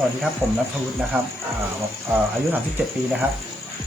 สวัสดีครับ ผมนัทวุฒินะครับอาอ่อายุ 37 ปีนะครับ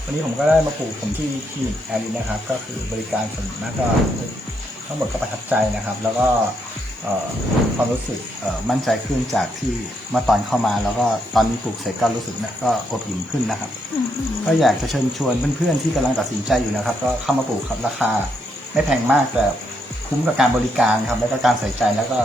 วันนี้ผมก็ได้มาปลูกผมที่คลินิกแอรินนะครับ ก็คือบริการส่วนมากก็ทั้งหมดก็ประทับใจนะครับ แล้วก็ความรู้สึกมั่นใจขึ้นจากที่เมื่อตอนเข้ามา แล้วก็ตอนนี้ปลูกเสร็จก็รู้สึกเนี่ยก็อบอิ่มขึ้นนะครับ ก็อยากจะเชิญชวนเพื่อนๆที่กำลังตัดสินใจอยู่นะครับ ก็เข้ามาปลูกครับราคาไม่แพงมากแต่คุ้มกับการบริการครับ แล้วก็การใส่ใจแล้วก็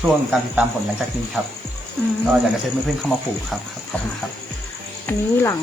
ช่วงการติดตามผลหลังจากนี้ครับ ก็อยากจะเชิญเพื่อนๆเข้ามาปลูกครับครับขอบคุณครับ อันนี้หลัง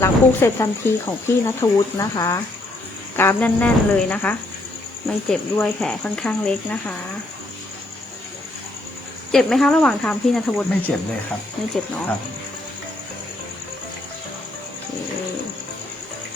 หลังปลูกเสร็จทันทีของพี่นัทวุฒินะคะ กรามแน่น ๆเลยนะคะ ไม่เจ็บด้วยแผลค่อนข้างเล็กนะคะ เจ็บไหมคะระหว่างทำพี่นัทวุฒิไม่เจ็บเลยครับ ไม่เจ็บเนาะครับโอเค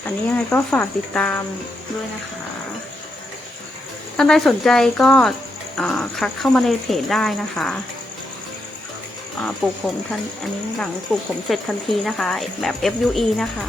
อันนี้ยังไงก็ฝากติดตามด้วยนะคะ ท่านใดสนใจก็อ่าคักเข้ามาในเพจได้นะคะอ่า ปลูกผมทันอันนี้หลังปลูกผมเสร็จทันทีนะคะ แบบ FUE นะคะ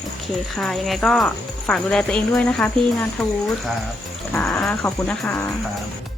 โอเคค่ะ ยังไงก็ฝากดูแลตัวเองด้วยนะคะ พี่นันทวุฒิครับค่ะขอบคุณนะคะ ครับ